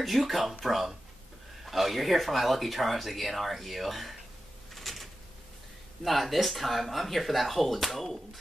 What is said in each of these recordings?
where'd you come from? Oh, you're here for my Lucky Charms again, aren't you? Not this time. I'm here for that hole of gold.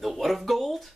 The what of gold?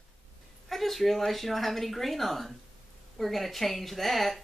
I just realized you don't have any green on. We're gonna change that.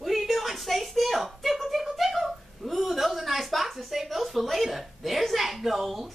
What are you doing? Stay still. Tickle, tickle, tickle. Ooh, those are nice boxes. Save those for later. There's that gold.